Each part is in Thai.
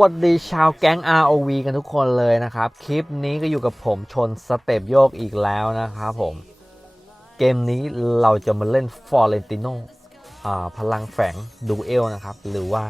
วัสดีชาวแก๊ง ROV กันทุกคนเลยนะครับ คลิปนี้ก็อยู่กับผมชนสเต็ปโยกอีกแล้วนะครับผม เกมนี้เราจะมาเล่นฟอร์เรนติโน่พลังแฝงดูเอลนะครับ หรือว่า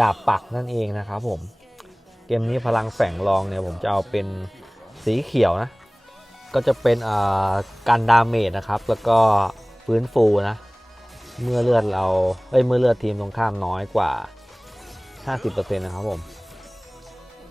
ดาบปักนั่นเองนะครับผม เกมนี้พลังแฝงรองเนี่ยผมจะเอาเป็นสีเขียวนะ ก็จะเป็นการดาเมจนะครับ แล้วก็ฟื้นฟูนะ เมื่อเลือดเราเอ้ยเมื่อเลือดทีมตรงข้ามน้อยกว่า 50%นะครับผม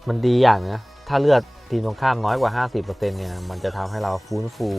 มันดีอย่างนะ ถ้าเลือดทีมตรงข้ามน้อยกว่า 50%เนี่ย มันจะทำให้เราฟื้นฟู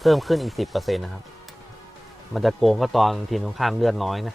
เพิ่มขึ้นอีก 10%นะครับ มันจะโกงก็ตอนทีมตรงข้ามเลือดน้อยนะ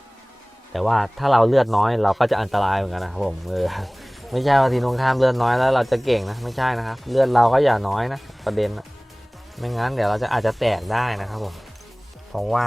แต่ว่าถ้าเราเลือดน้อยเราก็จะอันตรายเหมือนกันนะครับผมเออไม่ใช่ว่าทีมตรงข้ามเลือดน้อยแล้วเราจะเก่งนะ ไม่ใช่นะครับ เลือดเราก็อย่าน้อยนะประเด็นนะไม่งั้นเดี๋ยวเราจะอาจจะแตกได้นะครับผม เพราะว่า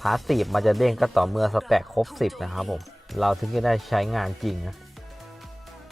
พาสซีฟมันจะเด้งก็ต่อเมื่อสแต็กครบ 10 นะครับผม เราถึงจะได้ใช้งานจริงนะ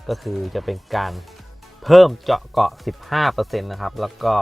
ก็คือจะเป็นการเพิ่มเจาะเกาะ 15%นะครับ แล้วก็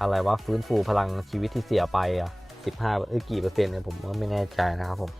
อะไรว่าฟื้นฟูพลังชีวิตที่เสียไปอะ15เอ้ยกี่เปอร์เซ็นต์เนี่ยผมก็ไม่แน่ใจนะครับผม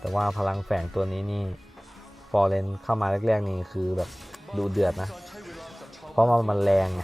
แต่ว่าพลังแฝงตัวนี้นี่ฟอร์เรนเข้ามาแรกๆ นี่คือแบบดูเดือดนะ เพราะว่ามันแรงไง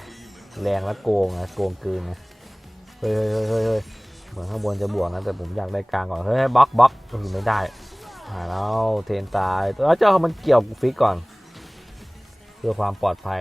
แรงและโกงไงโกงกืนไงเฮ้ยเฮ้ยเฮ้ยเฮ้ยเหมือนข้างบนจะบวกนะ แต่ผมอยากได้กลางก่อน เฮ้ยบล็อกบล็อกไม่ได้ หาแล้วเทนตายแล้วเจ้ามันเกี่ยวฟิกก่อน เพื่อความปลอดภัย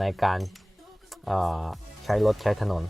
ในการใช้รถใช้ถนน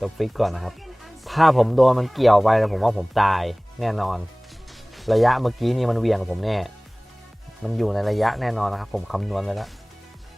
ต้องฟิกก่อนนะครับ ถ้าผมโดนมันเกี่ยวไปแล้วผมว่าผมตายแน่นอน ระยะเมื่อกี้นี่มันเวียงผมแน่ มันอยู่ในระยะแน่นอนนะครับ ผมคำนวณไว้แล้ว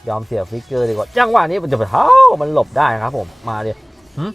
ยอมเสียฟิกเกอร์ดีกว่าจังหวะนี้มันจะไปเท้ามันหลบได้ครับ ผมมาดิหึ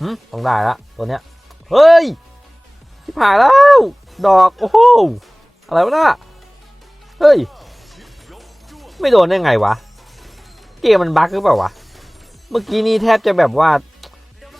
หึต้องได้ละตัวเนี้ยเฮ้ยที่ผ่านแล้ว ดอก โอ้โห อะไรวะน่ะเฮ้ย ไม่โดนได้ไงวะ เกมมันบั๊กหรือเปล่าวะ เมื่อกี้นี่แทบจะแบบว่า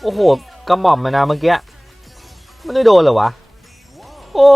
โอ้โห กระหม่อมเลยนะเมื่อกี้มันไม่โดนเหรอวะ โอ้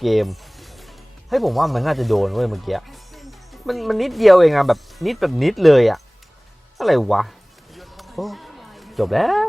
เกม ให้ยผมว่ามันน่าจะโดนเว้ยเมื่อกี้ มันมันนิดเดียวเองอะแบบนิดแบบนิดเลยอะอะไรวะ โอ้ จบแล้ว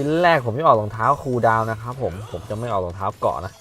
ชิ้นแรกผมไม่ออกรองเท้าคูดาวนะครับผมผมจะไม่ออกรองเท้าเกาะนะ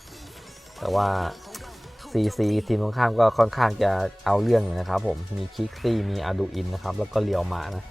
แต่ว่า CC ทีมตรงข้ามก็ค่อนข้างจะเอาเรื่องอยู่นะครับผมมีคิกซี่มีอาดูอินนะครับแล้วก็เลียวมานะ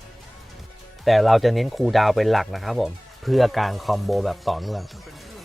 แต่เราจะเน้นคูดาวเป็นหลักนะครับผมเพื่อการคอมโบแบบต่อเนื่อง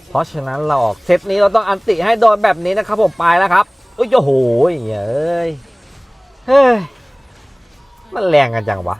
เพราะฉะนั้นเราออกเซตนี้เราต้องอันติให้โดนแบบนี้นะครับผมไปแล้วครับโอ้ยโอ้โหเอ้ยเฮ้ยมันแรงกันจังวะ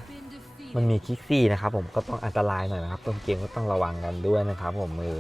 มันมีคิกซี่นะครับผมก็ต้องอันตรายหน่อยนะครับต้นเกมก็ต้องระวังกันด้วยนะครับผมมือ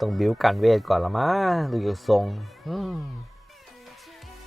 ต้องบิวกันเวทก่อนละมั้งดูอยู่ทรง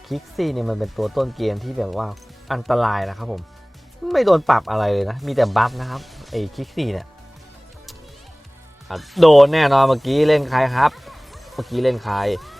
คิกซี่เนี่ยมันเป็นตัวต้นเกมที่แบบว่าอันตรายนะครับผม ไม่โดนปรับอะไรเลยนะ มีแต่บัฟนะครับไอ้คิกซี่เนี่ยโดนแน่นอนเมื่อกี้เล่นใครครับ เมื่อกี้เล่นใคร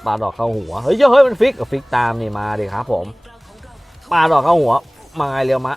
ปาดอกเข้าหัวเฮ้ยเฮ้ยมันฟิกกับฟิกตามนี่มาดิครับผมปาดอกเข้าหัวมาไงเร็วม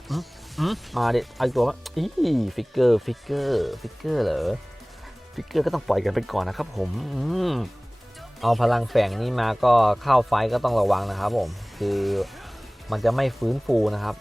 าอื้ออื้อมาดิไอตัวมาอีฟิกเกอร์ฟิกเกอร์ฟิกเกอร์เหรอฟิกเกอร์ก็ต้องปล่อยกันไปก่อนนะครับผมอืมเอาพลังแฝงนี่มาก็เข้าไฟก็ต้องระวังนะครับผมคือมันจะไม่ฟื้นฟูนะครับ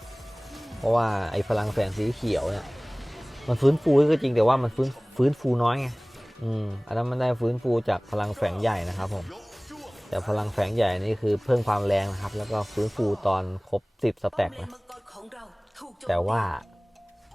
เพราะว่าไอ้พลังแฝงสีเขียวเนี่ยมันฟื้นฟูก็จริงแต่ว่ามันฟื้นฟื้นฟูน้อยไงอืมอันนั้นมันได้ฟื้นฟูจากพลังแฝงใหญ่นะครับผมแต่พลังแฝงใหญ่นี่คือเพิ่มความแรงนะครับ แล้วก็ฟื้นฟูตอนครบ 10 สแต็กนะ แต่ว่า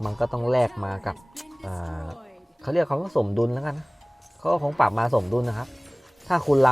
มันก็ต้องแลกมากับอ่าเขาเรียกเขาว่าสมดุลแล้วกันนะเขาก็คงปรับมาสมดุลนะครับ ถ้าคุณล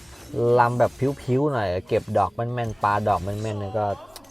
ำลำแบบพิ้วๆหน่อย เก็บดอกแม่นๆปลาดอกแม่นๆเนี่ยก็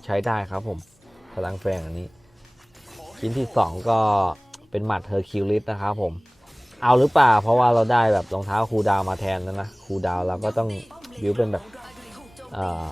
ใช้ได้ครับผมพลังแฝงอันนี้ ชิ้นที่ 2 ก็เป็นหมัดเฮอร์คิวลิสนะครับผม เอาหรือเปล่า เพราะว่าเราได้แบบรองเท้าคูลดาวน์มาแทนแล้วนะคูลดาวน์เราก็ต้องบิวเป็นแบบเอ่อ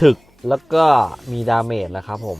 ถึกแล้วก็มีดาเมจนะครับผม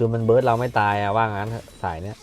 คือมันเบิร์ดเราไม่ตายอะว่างั้นสายเนี้ย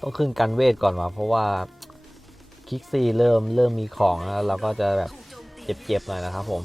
ต้องขึ้นกันเวทก่อนวะเพราะว่าคิกซี่เริ่มเริ่มมีของแล้วเราก็จะแบบเจ็บๆหน่อยนะครับผม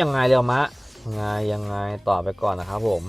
ยังไงเรียวมะยังไงยังไงต่อไปก่อนนะครับผม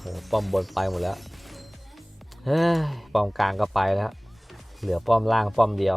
โหป้อมบนไปหมดแล้วเฮ้ยป้อมกลางก็ไปแล้ว เหลือป้อมล่างป้อมเดียว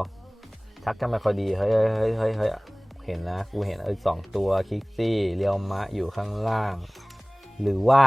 ชักจะไม่ค่อยดีเฮ้ยเฮ้ยเฮ้ยเฮ้ยเฮ้ยเห็นนะกูเห็นเออสองตัวคิกซี่เรียวมะอยู่ข้างล่าง หรือว่า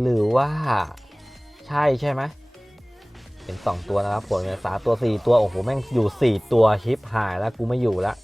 หรือว่าใช่ใช่ไหมเป็นสองตัวนะครับผลเนี่ยสาตัวสี่ตัว โอ้โห แม่งอยู่สี่ตัวชิปหายแล้วกูไม่อยู่แล้ว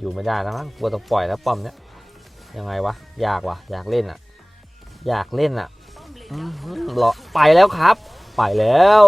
อยู่ไม่ได้แล้วมั้งกูต้องปล่อยแล้วป้อมเนี้ยยังไงวะ อยากวะอยากเล่นอะ อยากเล่นอะอื้อหือรอไปแล้วครับ ไปแล้ว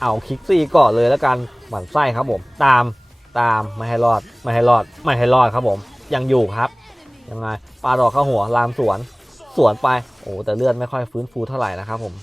เอาคลิกซี่ก่อนเลยแล้วกันหมั่นไส้ครับผม ตามตามไม่ให้รอดไม่ให้รอดไม่ให้รอดครับผม ยังอยู่ครับ ยังไงปลาดอกเข้าหัวลามสวน สวนไป โอ้แต่เลือดไม่ค่อยฟื้นฟูเท่าไหร่นะครับผม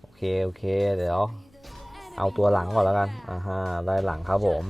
โอเค โอเค เดี๋ยว เอาตัวหลังก่อนแล้วกัน อ่าฮะได้หลังครับผม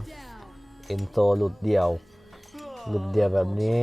เอนโซหลุดเดี่ยว หลุดเดี่ยวแบบนี้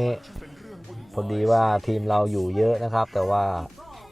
พอดีว่าทีมเราอยู่เยอะนะครับ แต่ว่า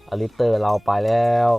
อลิเตอร์เราไปแล้ว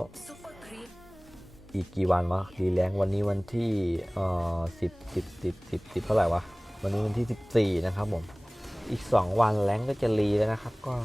อีกกี่วันวะรีแรงวันนี้วันที่เอ่อสิบสิบสิบสิบสิบเท่าไหร่วะ วันนี้วันที่สิบสี่นะครับผม อีกสองวันแรงก็จะรีแล้วนะครับ ก็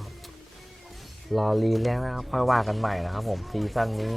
รอรีแรงค์นะครับค่อยว่ากันใหม่นะครับผมซีซั่นนี้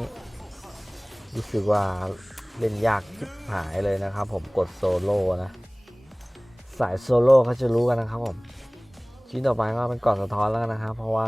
รู้สึกว่าเล่นยากชิบหายเลยนะครับ ผมกดโซโล่นะ สายโซโล่เขาจะรู้กันนะครับผมชิ้นต่อไปก็เป็นก่องสะท้อนแล้วนะครับ เพราะว่า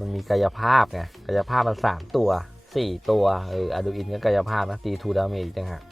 มันมีกายภาพไงกายภาพมันสามตัวสี่ตัวเอออะดูอินก็กายภาพนะตีทูดาเมจอีกต่างหาก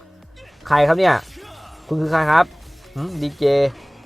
ใครครับเนี่ย คุณคือใครครับดีเจ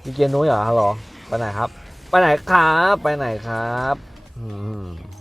ดีเจนุ้ยเหรอฮัลโหลไปไหนครับ ไปไหนครับ ไปไหนครับ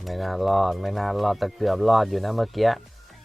ไม่น่ารอด ไม่น่ารอดแต่เกือบรอดอยู่นะเมื่อกี้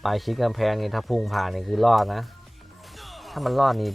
ปลายชิดกำแพงนี่ถ้าพุ่งผ่านนี่คือรอดนะ ถ้ามันรอดนี่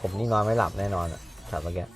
ผมนี่นอนไม่หลับแน่นอนอะครับเมื่อกี้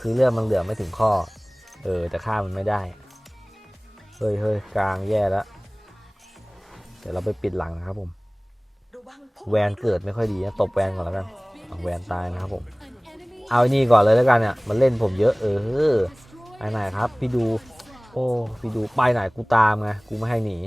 คือเลือดมันเหลือไม่ถึงข้อ เออแต่ฆ่ามันไม่ได้ เฮ้ยเฮ้ยกลางแย่แล้วเดี๋ยวเราไปปิดหลังนะครับผม แวนเกิดไม่ค่อยดีนะตบแวนก่อนแล้วกันแวนตายนะครับผม เอาอนี่ก่อนเลยแล้วกันเนี่ยมันเล่นผมเยอะเออไปไหนครับ พี่ดู โอ้พี่ดูไปไหนกูตามไงกูไม่ให้หนี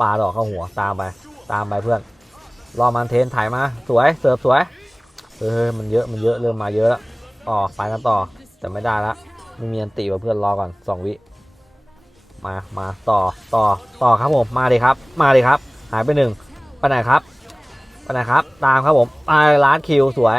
ปลาดอกเข้าหัวตามไป ตามไปเพื่อนรอมันเทนถ่ายมาสวยเสิร์ฟสวยเออมันเยอะมันเยอะเริ่มมาเยอะแล้วอ๋อไปกันต่อแต่ไม่ได้ละไม่มีอันติว่ะเพื่อนรอก่อนสองวิมามาต่อต่อต่อครับผมมาดิครับ มาดิครับ หายไปหนึ่งไปไหนครับไปไหนครับ ตามครับผมไปร้านคิวสวย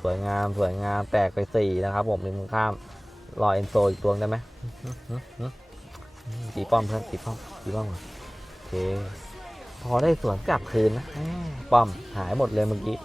สวยงามสวยงามแตกไปสี่นะครับ ผมในมุมข้ามรอเอนโซอีกตัวได้ไหม ตีป้อมเพื่อนตีป้อมตีป้อมก่อนโอเคพอได้สวนกลับคืนนะป้อมหายหมดเลยเมื่อกี้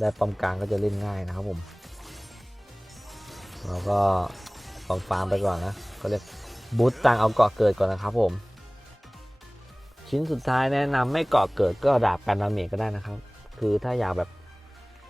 ได้ป้อมกลางก็จะเล่นง่ายนะครับผมเราก็ฟาร์มฟาร์มไปก่อนนะก็เรียกบูตตังเอาเกาะเกิดก่อนนะครับผม ชิ้นสุดท้ายแนะนำไม่เกาะเกิดก็ดาบกันดาเมจก็ได้นะครับ คือถ้าอยากแบบ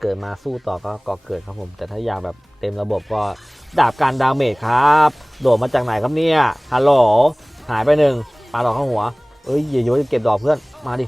เกิดมาสู้ต่อก็เกาะเกิดครับผม แต่ถ้าอยากแบบ ต็มระบบก็ดาบการดาเมจครับ โดดมาจากไหนครับเนี่ยฮัลโหลหายไปหนึ่งปาดอกเข้าหัวเอ้ยอย่าโยนเก็บดอกเพื่อนมาดิ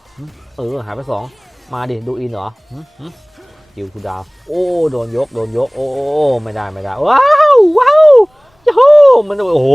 เออหายไปสองมาดิดูอินเหรอคิวคูดาวโอ้โดนยกโดนยกโอ้โอไม่ได้ไม่ได้ว้าวว้าวโอ้มันโอ้โห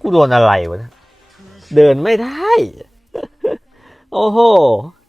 กูโดนอะไรวะเนี่ยเดินไม่ได้ โอ้โห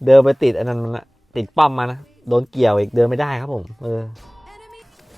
เดินไปติดอันนั้นนะติดปั๊มมานะ โดนเกี่ยวอีกเดินไม่ได้ครับผม เออ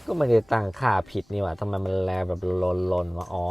ก็ไม่ได้ตั้งค่าผิดนี่หว่าทำไมมันแลแบบลนลนๆวะอ๋อ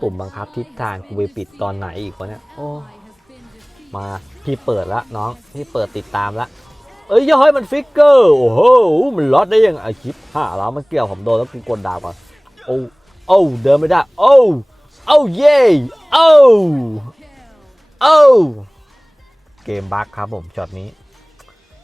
ปุ่มบังคับทิศทางกูไปปิดตอนไหนอีกวะเนี่ยโอ้มาพี่เปิดละน้องพี่เปิดติดตามละเอ้ยย่าให้มันฟิกเกอร์โอ้โหมันล็อตได้ยังไงคลิปห้าแล้วมันเกี่ยวผมโดนแล้วกูกดดาวก่อนโอ้โอ้เดินไม่ได้โอ้โอ้เย่โอ้โอ้เกมบั๊กครับผมช็อตนี้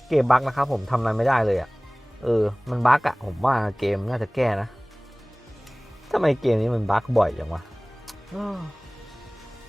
เกมบั๊กนะครับผมทำอะไรไม่ได้เลยอะ เออ มันบั๊กอะผมว่าเกมน่าจะแก้นะทำไมเกมนี้มันบั๊กบ่อยจังวะ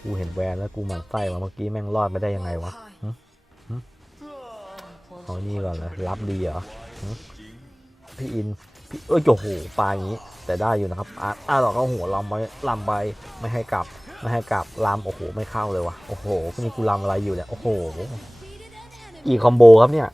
กูเห็นแวนแล้วกูหมันไส้มาเมื่อกี้แม่งรอดไปได้ยังไงวะเอานี่ก่อนเลยรับดีเหรอพี่อินพี่เอ้ยโอ้โหปลาอย่างนี้ แต่ได้อยู่นะครับอะอะเราก็หัวลำไปลำไปไม่ให้กลับ ไม่ให้กลับลำโอ้โหไม่เข้าเลยวะโอ้โหนี่กูลำอะไรอยู่เนี่ยโอ้โหกี่คอมโบครับเนี่ย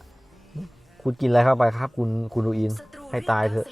คุณกินอะไรเข้าไปครับ คุณคุณดูอินให้ตายเถอะ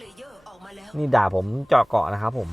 นี่ด่าผมเจาะเกาะนะครับผม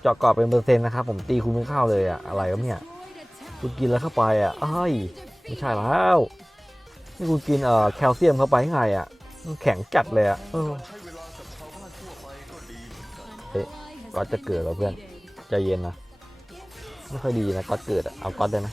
เจาะเกาะเป็นเปอร์เซ็นต์นะครับผมตีคุณไม่เข้าเลยอะอะไรครับเนี่ยคุณกินอะไรเข้าไปอะเอ้ยไม่ใช่แล้วนี่คุณกินเอ่อแคลเซียมเข้าไปไงอะแข็งจัดเลยอะเฮ้ยก็จะเกิดแล้วเพื่อนใจเย็นนะไม่ค่อยดีนะก็เกิดอะเอาก็ได้ไหม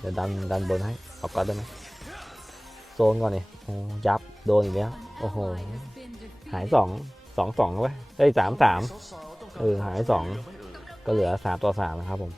เดี๋ยวดันดันบนให้เอาก็ได้ไหม โซนก่อนนี่โอ้ยับโดนอีกแล้วโอ้โหหายสองสองสองไว้เอ้ยสามสามเออหายสองก็เหลือสามต่อสามนะครับผม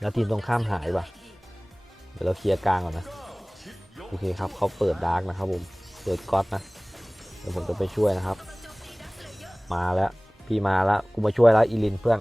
แล้วทีมตรงข้ามหายว่ะ เดี๋ยวเราเคลียร์กลางก่อนนะโอเคครับเขาเปิดดาร์กนะครับผมเปิดก๊อตนะเดี๋ยวผมจะไปช่วยนะครับ มาแล้วพี่มาแล้วกูมาช่วยแล้วอีลินเพื่อน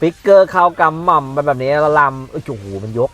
ฟิกเกอร์เข้ากำหม่ำไปแบบนี้แล้วลำเอ้ยโอ้โหมันยก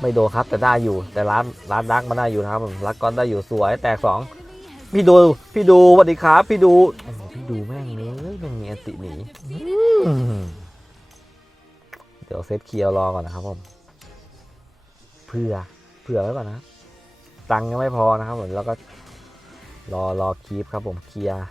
ไม่โดนครับแต่ได้อยู่แต่ร้านร้านดักมาได้อยู่นะครับผมรักก้อนได้อยู่สวยแตกสองพี่ดูพี่ดูสวัสดีครับพี่ดูพี่ดูแม่งเลยแม่งมีอติหนีเดี๋ยวเซตเคลียร์รอก่อนนะครับผมเพื่อเผื่อไว้ก่อนนะตังยังไม่พอนะครับผมแล้วก็รอรอคีปครับผมเคลียร์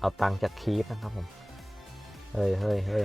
เอาตังจากคีปนะครับผมเฮ้ยเฮ้ยเฮ้ย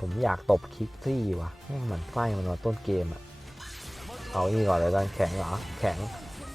ผมอยากตบคิกซี่ว่ะแม่งเหมือนไฟมันมาต้นเกมอะ เอานี่ก่อนเลยกันแข็งเหรอแข็ง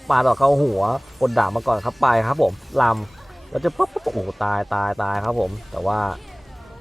ปาดออเข้าหัวกดดาบมาก่อนครับไปครับผมลำแล้วจะปุ๊บปุ๊บโอ้ตายตายตายครับผม แต่ว่า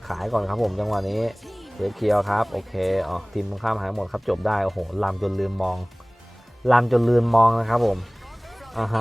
ขายก่อนครับผมจังหวะนี้เดี๋ยวเคียร์ครับโอเคอ๋อทีมตรงข้ามหายหมดครับจบได้โอ้โหลำจนลืมมองลำจนลืมมองนะครับผมอ่าฮ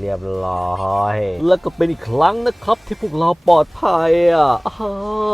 เรียบร้อย แล้วก็เป็นอีกครั้งนะครับที่พวกเราปลอดภัยอะอ้า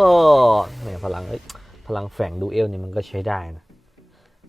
วแหมพลังเอ้ยพลังแฝงดูเอลนี่มันก็ใช้ได้นะ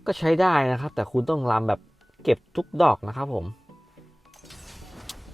ก็ใช้ได้นะครับ แต่คุณต้องลำแบบเก็บทุกดอกนะครับผม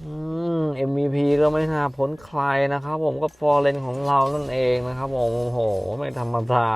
อืม MVP ก็ไม่น่าพ้นใครนะครับ ผมก็ฟอร์เรนของเรานั่นเองนะครับผมโอ้โห ไม่ธรรมดา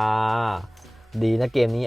ดีนะเกมนี้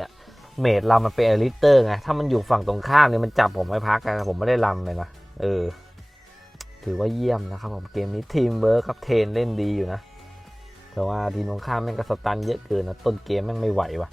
เมดเรามันเป็นเอลิเตอร์ไง ถ้ามันอยู่ฝั่งตรงข้ามเนี่ยมันจับผมไม่พักกันผมไม่ได้ลำเลยนะ เออ ถือว่าเยี่ยมนะครับผมเกมนี้ทีมเวิร์คครับเทนเล่นดีอยู่นะ แต่ว่าทีมตรงข้ามแม่งก็สตันเยอะเกินนะ ต้นเกมแม่งไม่ไหวว่ะ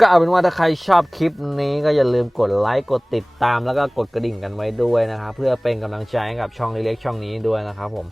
ก็เอาเป็นว่าถ้าใครชอบคลิปนี้ก็อย่าลืมกดไลค์กดติดตามแล้วก็กดกระดิ่งกันไว้ด้วยนะครับเพื่อเป็นกำลังใจให้กับช่องเล็กๆช่องนี้ด้วยนะครับผม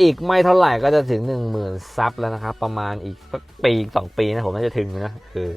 อีกไม่เท่าไหร่ก็จะถึง 1 0,000ซับแล้วนะครับ ประมาณอีกสักปีสองปีนะผมน่าจะถึงนะคือ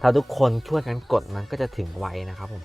ถ้าทุกคนช่วยกันกดมันก็จะถึงไวนะครับผม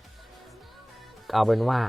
เอาเป็นว่า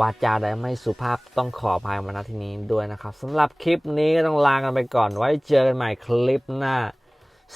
วาจาใดไม่สุภาพต้องขออภัยมาณที่นี้ด้วยนะครับสำหรับคลิปนี้ก็ต้องลากันไปก่อนไว้เจอกันใหม่คลิปหน้า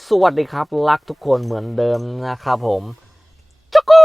สวัสดีครับ รักทุกคนเหมือนเดิมนะครับผมจุกู